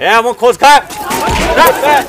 ए वो खोज खा नमस्कार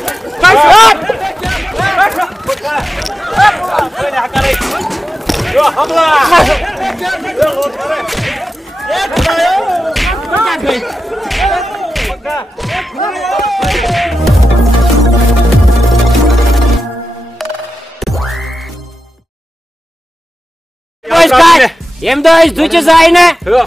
यम दो इस दुच जाइन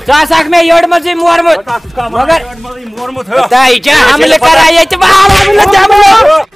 सा सक में योड मजी मोरमुत मगर मोरमुत हो ताई जा हमले कराए त बाहर हमले हमले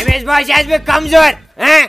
एमएस भाई आज में कमज़ोर हैं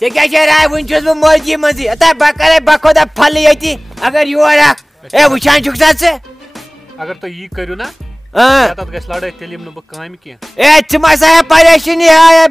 ते क्या कह रहा है वंचुस में मर्ज़ी मजी अता बकरे बखोदा फल यति अगर योर ए वुचान छुक से अगर तो यी करियो ना हाँ ए तुम परेशानी है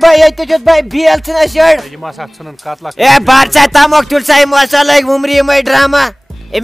ए तमक मसा लग उमरी में ड्रामा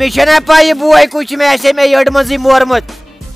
छना पाई बुआई कुछ में में योड मजी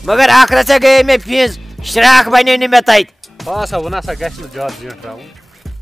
मगर आखर से गए में फ़ीस श्राक बने ने में तैत आसा वना सा गस न जात जिट राव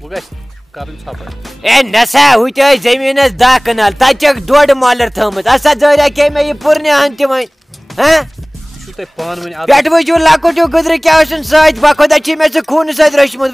वो गस करन छाप ए नसा हुत में पुरने में पान लकुट गुदर क्या छी में से खून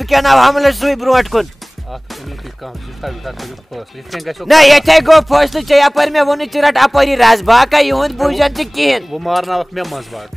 क्या ना हमले सुई ब्रोट कुन आत कनी की काम जिता विता करियो फस ये गसो ना ये गो फ़सल चे पर में वोन चिरट अपरी राज बाका युंद बुझन च वो मारना वक्त में मज बाग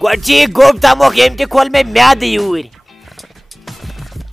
गोची गोब तमोक यम ते खोल में म्याद यूर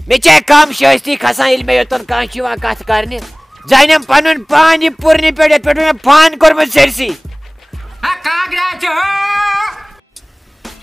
मे चे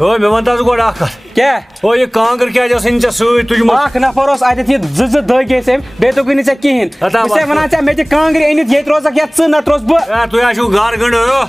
ओ मे वंता गो डाकर क्या ओ ये कांगर क्या जस इन सु तुज म आख नफर ओस आते थी ज ज द गे से बे तो कुनी से किहिन से वना चा मे कांगरी एनित ये रोजक या च न रोज ब तु आशु गार गण हो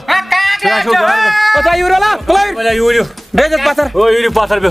तु आशु गार ओता युरला क्लाइर मला यूरियो बेजत पत्थर ओ यूरियो पाथर बे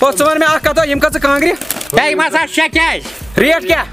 तो चवन में आख का तो यम का कांगरी achei que é. रेट क्या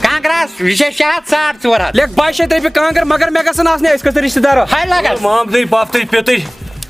Cangras, विशेषात साठ चोरा लेक बाईस शत कांगर मगर मे गसन आसने इसका रिश्तेदार हाय लागस माम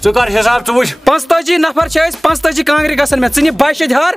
दई पाफ्तई पेतई छु कर हिसाब छु वुछ पंचतजी नफर छ पंचतजी कांगरी गसन में चनि बाईस शत हर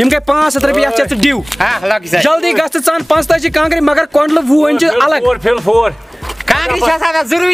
यम गए पाँच हत रपे अच्छा ड्यू हाँ लग जाए जल्दी गस्त चान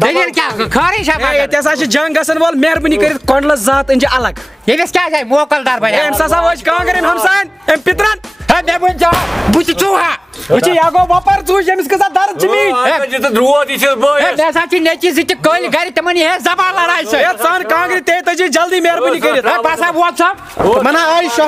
पाँचन मिनटन में दह सास रपे दिमे चे ये साय ये जे तमाम कांगरियान दलील क्या खरी छापा ये हसा जंग गसन वोल मेहरबानी कर कोंडल जात इंज अलग ये बस क्या है मोकलदार बने एम ससा वज कांगरी हमसान एम पित्रन है मैं बुझ जा बुझ चूहा उची यागो वपर चू जमिस के साथ दर्द ज़मीन आज जे द्रुवत इस है बोय मैं साची नेची सिट कोई गाड़ी तमनी है जबा लड़ाई से ये चान कांगरी ते तजी जल्दी मेहरबानी कर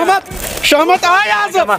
है पासा व्हाट्सएप मना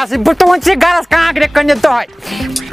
आसी बुटवन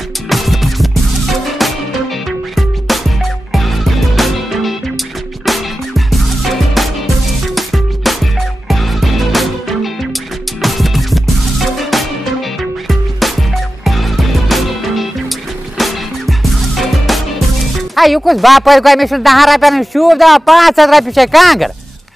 से गरस कांगरे कन्ने तो है आ यु कुछ बापर गए में दह रपन शूब दवा पाँच हथ रपये कांगर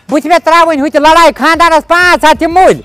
बुथ मे त्रावन हुत लड़ाई खानदानस पाँच हाथ मूल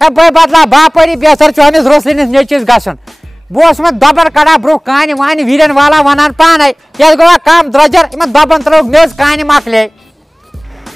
बे बदला बापरी बेसर चोनिस रोसलिनिस नेचिस गसन बह मे दबर कड़ा ब्रो कान वान वीरन वाला वनान पाना क्या गो कम द्रजर इन दबन त्रोग मेज कान मकले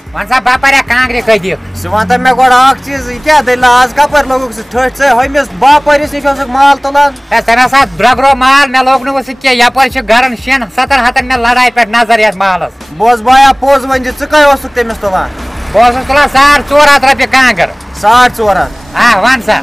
वन सा बापरिया कांगरे कह दियो स वन मे गोड़ अख चीज़ ये क्या दिल आज कपर लोग से ठठ से हमिस बापरिस निश माल तुलान तमें सा द्रगरो माल मे लोग नुस क्या यपर गरन शेन सतर हतन मे लड़ाई पे नज़र ये मालस बोस बाया पोज वन जे च कय ओसुक तमिस तुलान बह तुलान साढ़ चोर हथ रपये कांगर साठ ोर हथ हाँ वन सा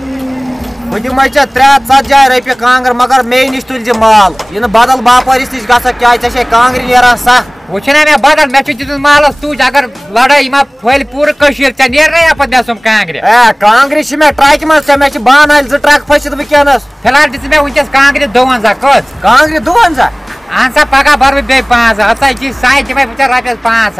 बह दिम त्रे हथ षतजाय रपये कांगर मगर मे निश माल। यह बदल बापरिस निश ग क्या ऐसे कांगरी नेरान सह वचना मे बदल मे दित माल तुझ अगर लड़ाई मा फल पूर कशीर ते नेरना या पे सम कांगरे ए कांगरी छ मे ट्रक मा मे बान जो ट्रक फसित वकनस फ़िलहाल दिस मे वकस कांगरी दुवंजा कत कांगरी दुवंजा अहन सा पगह भर बे पाँच हाथ की साइट मे बचा रुपये पाँच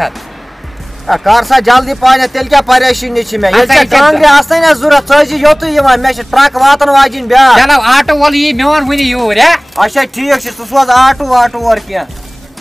हाथ कर सा जल्दी पाने तेल क्या परेशानी छी मे ये ज़रूरत सोजी मे ट्रक वातन वाजिन ब्या चलो ऑटो वाली मेवन हुनी यूर अच्छा ठीक छ तू सोज आटो वाटो और क्या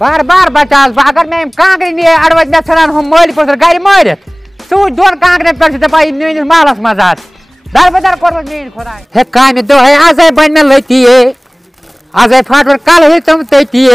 बार बार बचास बह अगर मे कांगरे नि अड़वज मे ान हम मल पुत्र गर मर सूच दौन कांगरे पे दपा मेनिस महलस मज आज दरबदर कौर मे खुदा हे कामे दोहे आज बन मे लति आज फाटव कल हे तुम तति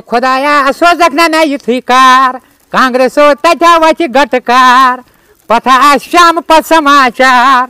खुदाया सोजक ना मैं युथ कार। कांगरे सो तथा वच गटकार पथा आ शाम पथ समाचार।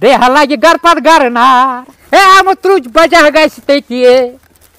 दे लगे गर पथ गर नार। हे आम त्रुच बजह गई तति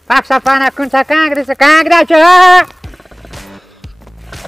पापसापाना कुंचा कांग्रेस कांग्रेस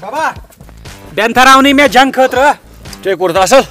बाबा बेंथरावनी में जंग खतरा टे कोर्ट असल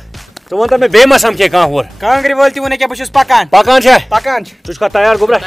तो वन मैं बे मसम के कहाँ होर कांगरी वलती वने के बस पकान पकान छे पकान छे तुझका तैयार गोबरा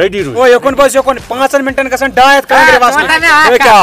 रेडी रू ओ यकन बस यकन 5 मिनटन गसन डायत कांगरी वास क्या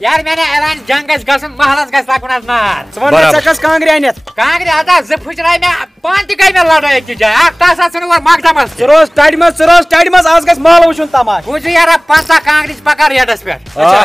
यार मैंने ऐलान जंग गसन महल गसन नार कांग्रे अनित कांग्रे आता जो फुचराय मे पान तक मे लड़ाई अकि जाय अख तास आसन वर मकदम रोज टाडि मज रोज टाडि मज आज गस महल वुचुन तमाश बुझ यार पासा कांग्रे पकार रेडस पे अच्छा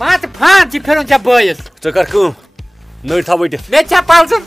मात फान जी फेरन जा बयस चकर कम नई था बटित मे छा पालसन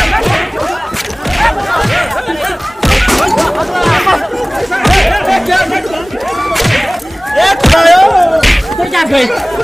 happy.